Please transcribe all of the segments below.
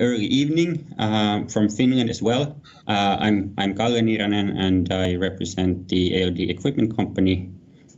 early evening uh, from Finland as well. Uh, I'm I'm Kalle Niiranen, and I represent the ALD equipment company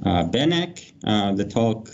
uh, Beneq. Uh, the talk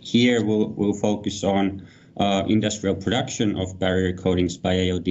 here will will focus on uh, industrial production of barrier coatings by ALD,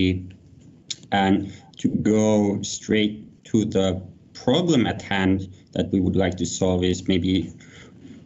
and to go straight to the problem at hand that we would like to solve is maybe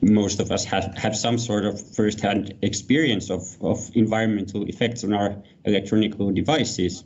most of us have, have some sort of first-hand experience of, of environmental effects on our electronic devices.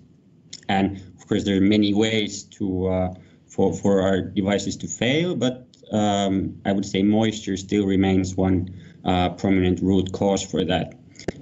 And of course, there are many ways to uh, for, for our devices to fail, but um, I would say moisture still remains one uh, prominent root cause for that.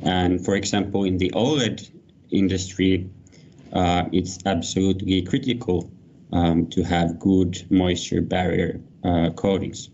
And for example, in the OLED industry, uh, it's absolutely critical um, to have good moisture barrier uh, coatings.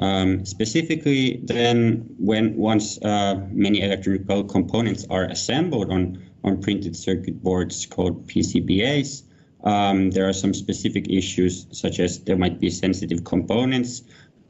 Um, specifically, then, when once uh, many electrical components are assembled on, on printed circuit boards called PCBAs, um, there are some specific issues, such as there might be sensitive components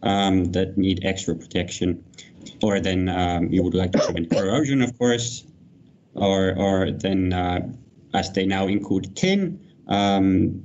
um, that need extra protection, or then um, you would like to prevent corrosion, of course, or, or then, uh, as they now include tin, um,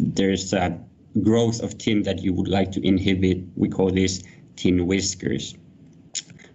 there's a growth of tin that you would like to inhibit. We call this tin whiskers.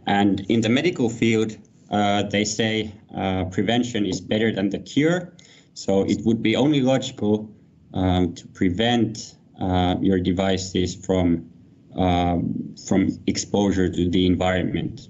And in the medical field, uh, they say uh, prevention is better than the cure. So it would be only logical um, to prevent uh, your devices from um, from exposure to the environment.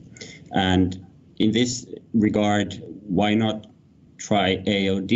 And in this regard, why not try ALD?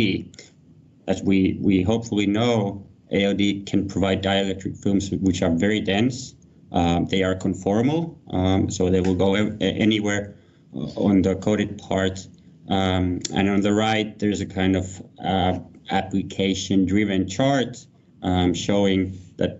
As we, we hopefully know, ALD can provide dielectric films which are very dense. Um, they are conformal, um, so they will go anywhere uh, on the coated part. Um, and on the right, there's a kind of uh, application-driven chart um, showing that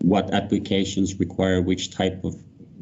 what applications require which type of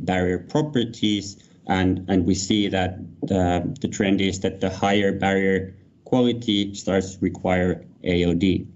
barrier properties. And, and we see that the, the trend is that the higher barrier quality starts to require ALD.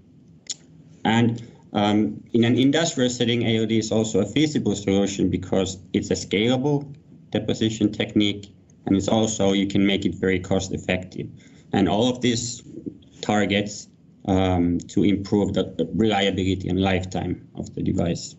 And um, in an industrial setting, ALD is also a feasible solution because it's a scalable deposition technique, and it's also you can make it very cost effective. And all of these targets um, to improve the reliability and lifetime of the device.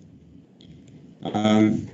Um,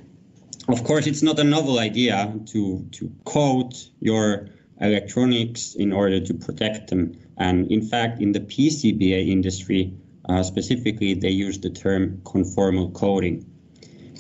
of course, it's not a novel idea to, to coat your electronics in order to protect them. And in fact, in the PCBA industry, specifically, they use the term conformal coating,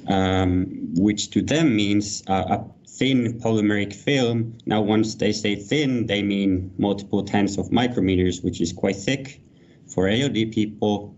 um, which to them means uh, a thin polymeric film. Now, once they say thin, they mean multiple tens of micrometers, which is quite thick for ALD people.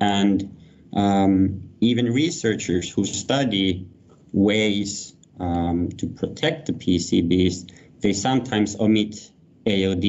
And um, even researchers who study ways um, to protect the PCBs, they sometimes omit ALD.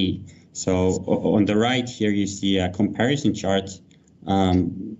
So on the right here, you see a comparison chart um,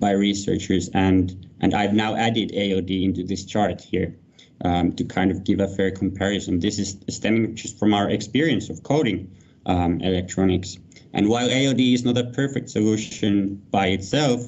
by researchers, and and I've now added ALD into this chart here um, to kind of give a fair comparison. This is stemming just from our experience of coating um, electronics. And while ALD is not a perfect solution by itself,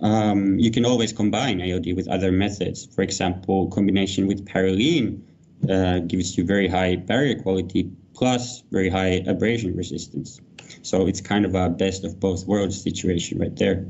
um, you can always combine ALD with other methods. For example, combination with Parylene uh, gives you very high barrier quality plus very high abrasion resistance. So it's kind of a best of both worlds situation right there.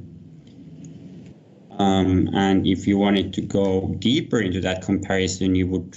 Um, and if you wanted to go deeper into that comparison, you would,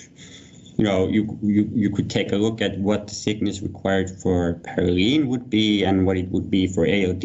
you know, you, you, you could take a look at what the thickness required for Parylene would be and what it would be for ALD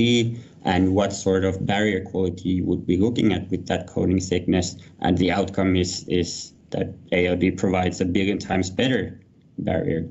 and what sort of barrier quality you would be looking at with that coating thickness. And the outcome is, is that ALD provides a billion times better barrier.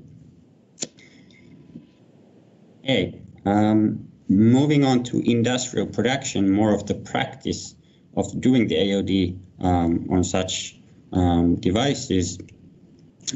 Okay. Um, moving on to industrial production, more of the practice of doing the ALD um, on such um, devices,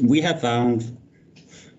we have found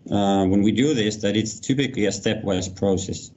uh, when we do this that it's typically a stepwise process.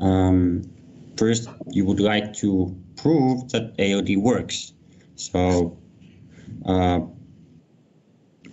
Um, first, you would like to prove that ALD works. So uh,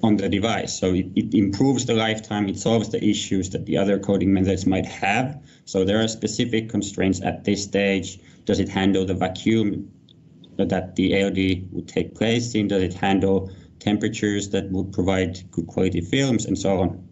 on the device. So it, it, improves the lifetime, it solves the issues that the other coating methods might have. So there are specific constraints at this stage. Does it handle the vacuum that the ALD would take place in? Does it handle temperatures that would provide good quality films and so on?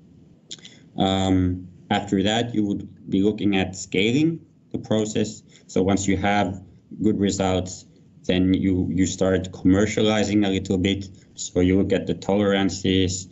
Um, after that, you would be looking at scaling the process. So once you have good results, then you, you start commercializing a little bit. So you look at the tolerances,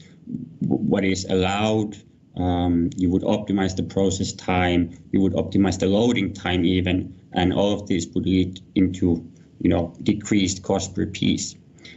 what is allowed. Um, you would optimize the process time. You would optimize the loading time even, and all of this would lead into you know decreased cost per piece.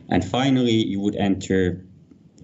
And finally, you would enter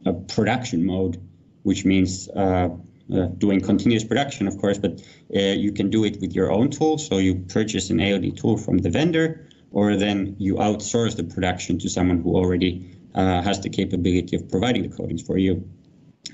a production mode, which means uh, uh, doing continuous production, of course, but uh, you can do it with your own tool. So you purchase an ALD tool from the vendor, or then you outsource the production to someone who already uh, has the capability of providing the coatings for you.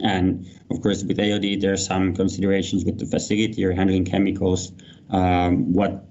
And of course, with ALD, there are some considerations with the facility you're handling chemicals. Um, what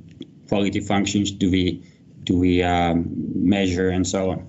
quality functions do we do we um, measure, and so on.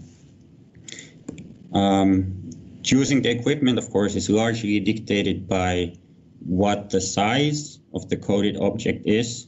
Um, choosing the equipment, of course, is largely dictated by what the size of the coated object is,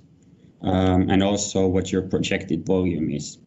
um, and also what your projected volume is.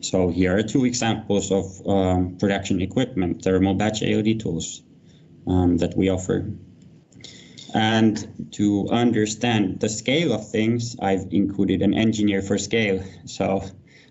So here are two examples of um, production equipment, thermal batch ALD tools um, that we offer. And to understand the scale of things, I've included an engineer for scale. So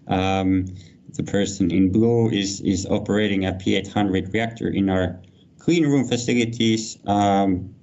um, the person in blue is, is operating a P800 reactor in our clean room facilities. Um,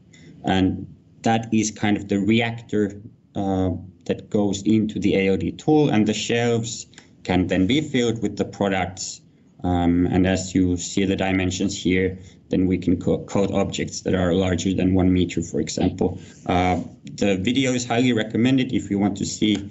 and that is kind of the reactor uh, that goes into the ALD tool and the shelves can then be filled with the products. Um, and as you see the dimensions here, then we can co code objects that are larger than one meter, for example. Uh, the video is highly recommended if you want to see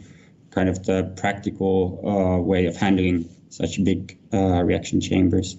kind of the practical uh, way of handling such big uh, reaction chambers.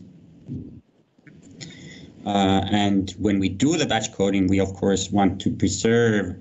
Uh, and when we do the batch coating, we of course want to preserve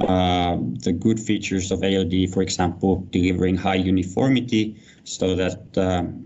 uh, the good features of ALD, for example, delivering high uniformity so that um,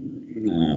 uh,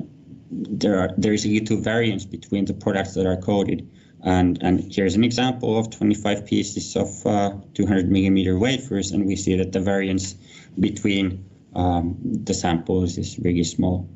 there are there is a little variance between the products that are coated. And, and here's an example of 25 pieces of uh, 200 millimeter wafers, and we see that the variance between um, the samples is really small.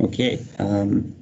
Okay, um,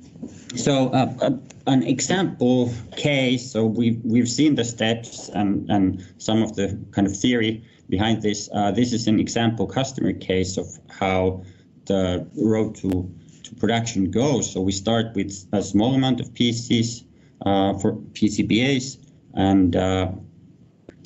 so uh, uh, an example case, so we've, we've seen the steps and, and some of the kind of theory behind this. Uh, this is an example customer case of how the road to, to production goes. So we start with a small amount of pieces uh, for PCBAs and uh,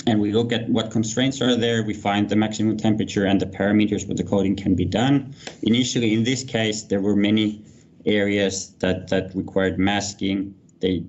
and we look at what constraints are there. We find the maximum temperature and the parameters where the coating can be done. Initially, in this case, there were many areas that, that required masking, they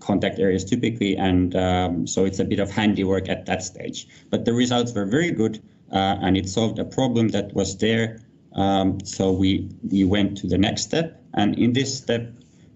contact areas typically, and um, so it's a bit of handiwork at that stage. But the results were very good, uh, and it solved a problem that was there. Um, so we we went to the next step, and in this step,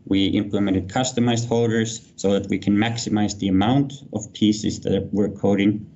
we implemented customized holders so that we can maximize the amount of pieces that we're coating.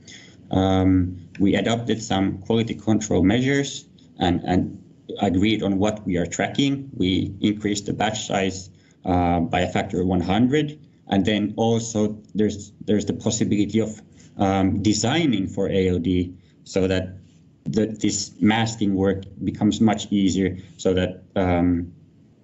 Um, we adopted some quality control measures and, and agreed on what we are tracking. We increased the batch size uh, by a factor of 100. And then also there's there's the possibility of um, designing for ALD so that the, this masking work becomes much easier so that um,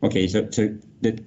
okay so, so the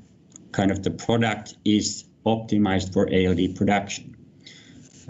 kind of the product is optimized for ALD production.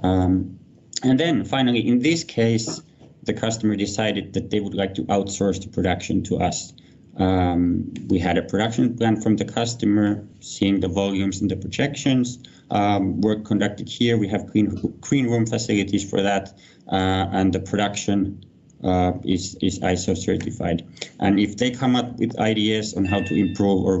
Um, and then finally, in this case, the customer decided that they would like to outsource the production to us. Um, we had a production plan from the customer, seeing the volumes and the projections. Um, work conducted here. We have clean, clean room facilities for that, uh, and the production uh, is, is ISO certified. And if they come up with ideas on how to improve, or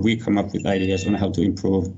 we come up with ideas on how to improve,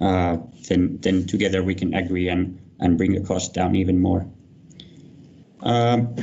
uh, then then together we can agree and and bring the cost down even more. Um,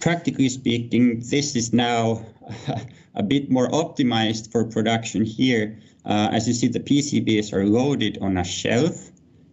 practically speaking, this is now a bit more optimized for production here. Uh, as you see, the PCBs are loaded on a shelf,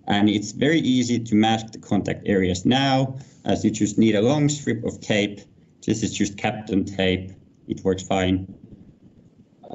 and it's very easy to mask the contact areas now, as you just need a long strip of tape this is just Kapton tape. It works fine.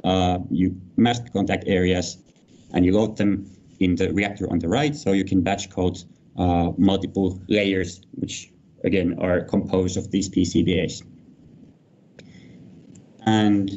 Uh, you mask the contact areas and you load them in the reactor on the right so you can batch coat uh, multiple layers, which again are composed of these PCBAs. And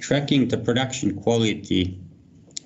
tracking the production quality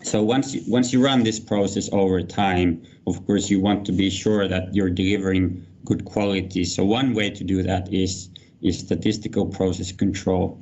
so once you, once you run this process over time, of course, you want to be sure that you're delivering good quality. So one way to do that is is statistical process control.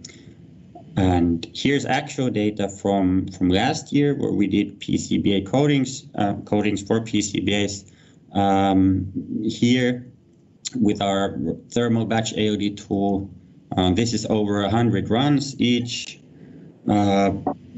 And here's actual data from from last year where we did PCBA coatings, uh, coatings for PCBAs. Um, here with our thermal batch ALD tool, um, this is over 100 runs. Each uh,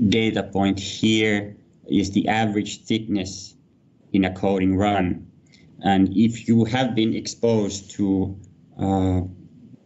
data point here is the average thickness in a coating run. And if you have been exposed to uh,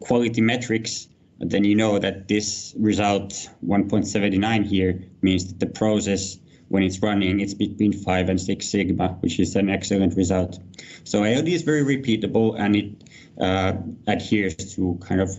quality metrics, then you know that this result 1.79 here means that the process when it's running, it's between 5 and 6 sigma, which is an excellent result. So ALD is very repeatable and it uh, adheres to kind of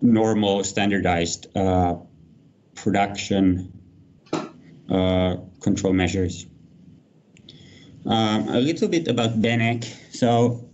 normal standardized uh, production uh, control measures. Um, a little bit about Beneq. So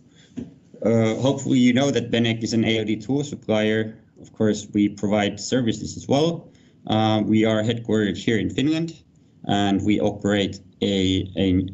uh, hopefully you know that Beneq is an ALD tool supplier. Of course, we provide services as well. Uh, we are headquartered here in Finland and we operate a,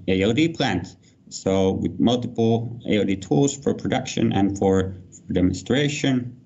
a ALD plant. So with multiple ALD tools for production and for, for demonstration.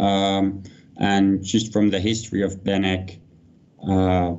Um, and just from the history of Beneq, uh,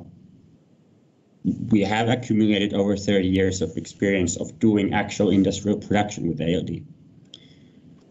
we have accumulated over 30 years of experience of doing actual industrial production with ALD.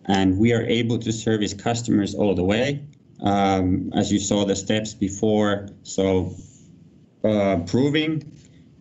And we are able to service customers all the way. Um, as you saw the steps before, so proving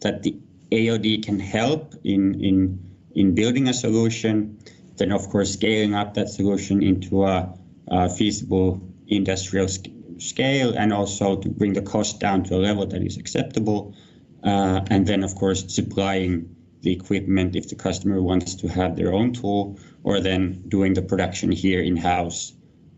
that the ALD can help in, in, in building a solution, then of course scaling up that solution into a, a feasible industrial sc scale and also to bring the cost down to a level that is acceptable. Uh, and then of course supplying the equipment if the customer wants to have their own tool or then doing the production here in-house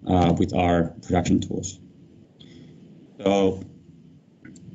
uh, with our production tools. So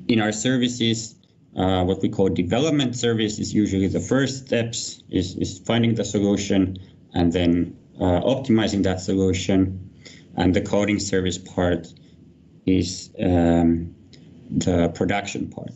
in our services, uh, what we call development service is usually the first steps is, is finding the solution and then uh, optimizing that solution. And the coating service part is um, the production part.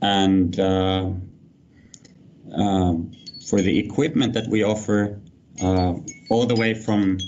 And uh, um, for the equipment that we offer, uh, all the way from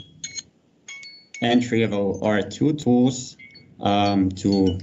entry-level R2 tools um, to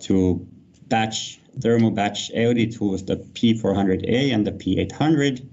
to batch thermal batch ALD tools, the P400A and the P800,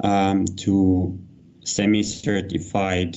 um, to semi-certified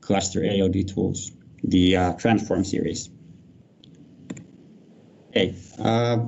cluster ALD tools, the uh, Transform series. Okay. Uh,